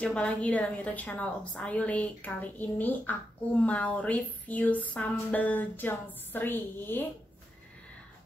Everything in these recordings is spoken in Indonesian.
Jumpa lagi dalam YouTube channel Ops Ayuli. Kali ini aku mau review sambal jongsri.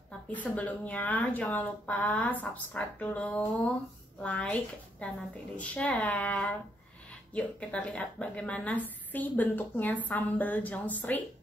Tapi sebelumnya jangan lupa subscribe dulu, like dan nanti di share. Yuk kita lihat bagaimana sih bentuknya sambal jongsri.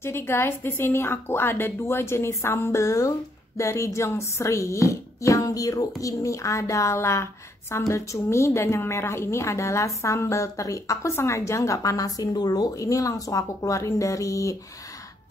Jadi guys, di sini aku ada dua jenis sambal dari Jongsri. Yang biru ini adalah sambal cumi dan yang merah ini adalah sambal teri. Aku sengaja nggak panasin dulu. Ini langsung aku keluarin dari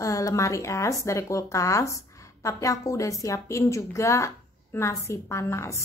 uh, lemari es, dari kulkas. Tapi aku udah siapin juga nasi panas.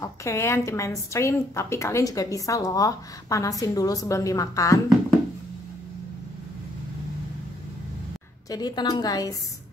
Oke, okay, anti mainstream. Tapi kalian juga bisa loh panasin dulu sebelum dimakan. Jadi tenang guys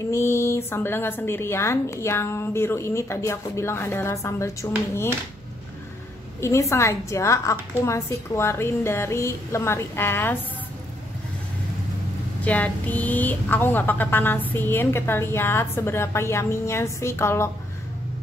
ini sambalnya nggak sendirian. Yang biru ini tadi aku bilang adalah sambal cumi. Ini sengaja aku masih keluarin dari lemari es. Jadi aku nggak pakai panasin. Kita lihat seberapa yaminya sih kalau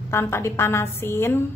tanpa dipanasin.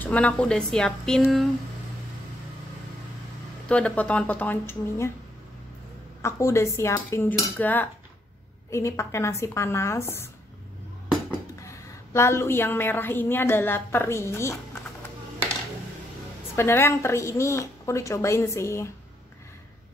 Cuman aku udah siapin. Itu ada potongan-potongan cuminya aku udah siapin juga ini pakai nasi panas. Lalu yang merah ini adalah teri. Sebenarnya yang teri ini aku dicobain sih.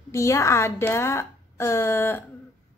Dia ada uh,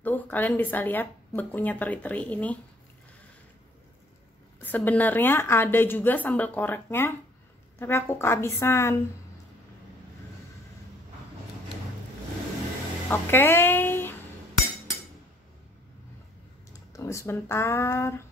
tuh kalian bisa lihat bekunya teri-teri ini. Sebenarnya ada juga sambal koreknya tapi aku kehabisan Oke. Okay. Tunggu sebentar.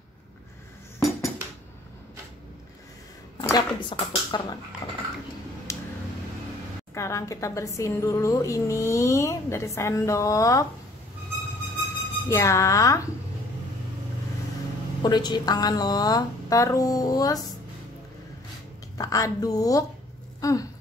Nanti aku bisa ketukar nanti. Sekarang kita bersihin dulu ini dari sendok. Ya. Udah cuci tangan loh. Terus kita aduk. Hmm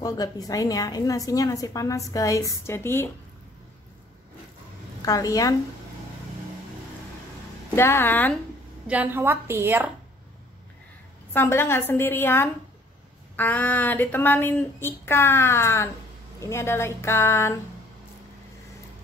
aku agak pisahin ya. Ini nasinya nasi panas guys. Jadi kalian dan jangan khawatir. Sambalnya nggak sendirian. Ah ditemanin ikan. Ini adalah ikan.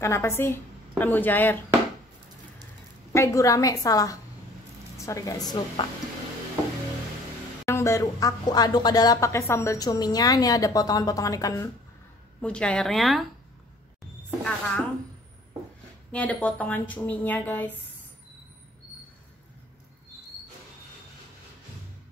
Ikan apa sih? Ikan mujair eh gurame salah. Sorry guys lupa yang baru aku aduk adalah pakai sambal cuminya. Ini ada potongan-potongan ikan mujairnya sekarang ini ada potongan cuminya guys.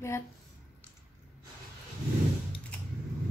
Lihat.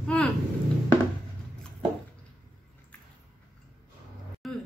Hmm. Hmm.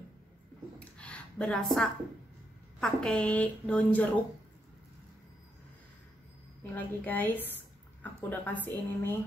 Berasa pakai daun jeruk lagi guys. Aku udah kasih ini. Nih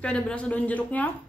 Oke, ada berasa daun jeruknya.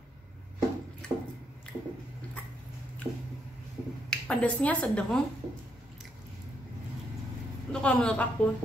Pedasnya sedang. Itu kalau menurut aku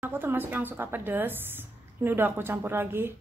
aku termasuk yang suka pedas ini udah aku campur lagi.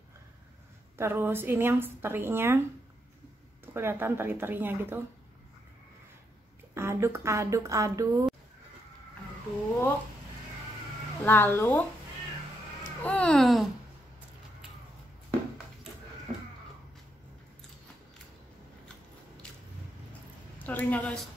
Terus ini yang terinya. Tuh kelihatan teri-terinya gitu. Aduk aduk aduk. Aduk. Lalu hmm. Terinya guys.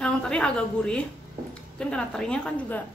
Yang teri agak gurih mungkin karena terinya kan juga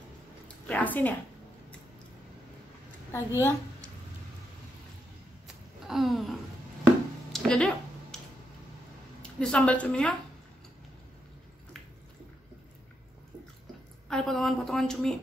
teri asin ya? Lagi ya? Hmm. jadi di sambal cuminya ada potongan-potongan cumi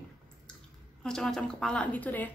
macam-macam kepala gitu deh.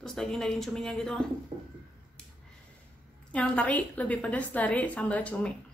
Terus daging-daging cuminya gitu. Yang teri lebih pedas dari sambal cumi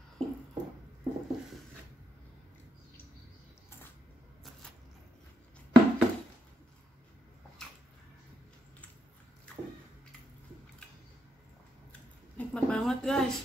nikmat banget guys.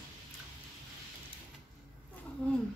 Hmm.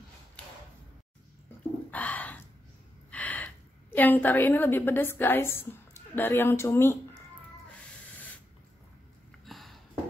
yang teri ini lebih pedas guys dari yang cumi.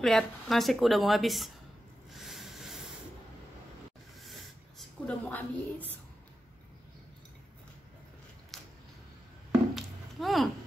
Lihat nasiku udah mau habis. Nasiku udah mau habis. Hmm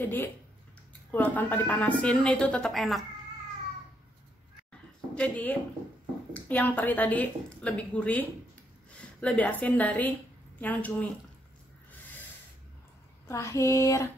jadi kalau tanpa dipanasin itu tetap enak. Jadi yang teri tadi lebih gurih lebih asin dari yang cumi. Terakhir.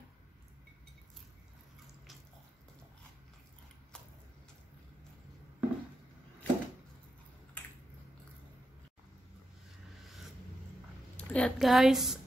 Lihat guys.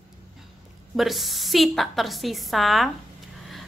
Bersih tak tersisa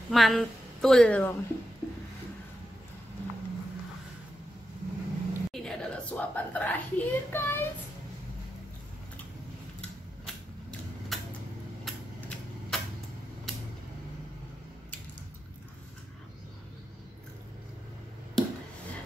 mantul. Ini adalah suapan terakhir guys.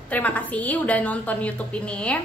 Terima kasih udah nonton youtube ini.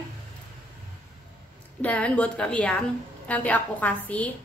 Dan buat kalian nanti aku kasih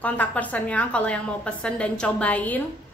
kontak personnya kalau yang mau pesen dan cobain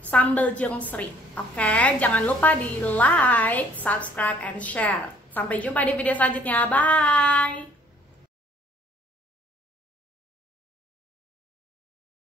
sambal jengsri oke okay? jangan lupa di like subscribe and share. Sampai jumpa di video selanjutnya. Bye